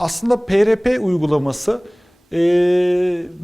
Aslında PRP uygulaması e,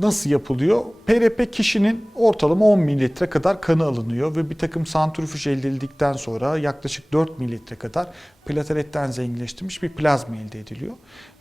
nasıl yapılıyor? PRP kişinin ortalama 10 mililitre kadar kanı alınıyor ve bir takım santrifüj elde edildikten sonra yaklaşık 4 mililitre kadar plateletten zenginleştirilmiş bir plazma elde ediliyor.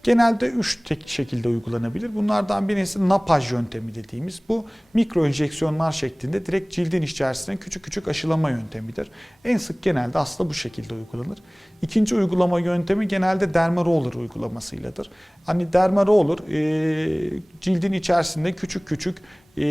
Genelde 3 tek şekilde uygulanabilir. Bunlardan birisi napaj yöntemi dediğimiz bu mikro enjeksiyonlar şeklinde direkt cildin içerisine küçük küçük aşılama yöntemidir. En sık genelde aslında bu şekilde uygulanır. İkinci uygulama yöntemi genelde derma roller uygulamasıyladır. Hani derma roller e, cildin içerisinde küçük küçük e,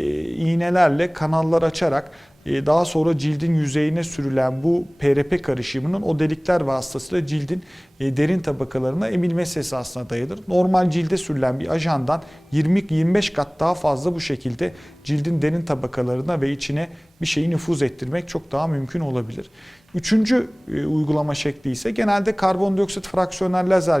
iğnelerle kanallar açarak e, daha sonra cildin yüzeyine sürülen bu PRP karışımının o delikler vasıtasıyla cildin e, derin tabakalarına emilmesi esasına dayanır. Normal cilde sürülen bir ajandan 20-25 kat daha fazla bu şekilde cildin derin tabakalarına ve içine bir şeyi nüfuz ettirmek çok daha mümkün olabilir. Üçüncü e, uygulama şekli ise genelde karbondioksit fraksiyonel lazer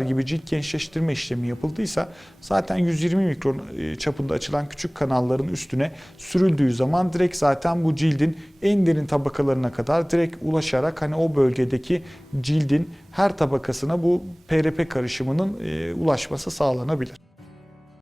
gibi cilt gençleştirme işlemi yapıldıysa zaten 120 mikron e, çapında açılan küçük kanalların üstüne sürüldüğü zaman direkt zaten bu cildin en derin tabakalarına kadar direkt ulaşarak hani o bölgedeki cildin her tabakasına bu PRP karışımının e, ulaşması sağlanabilir.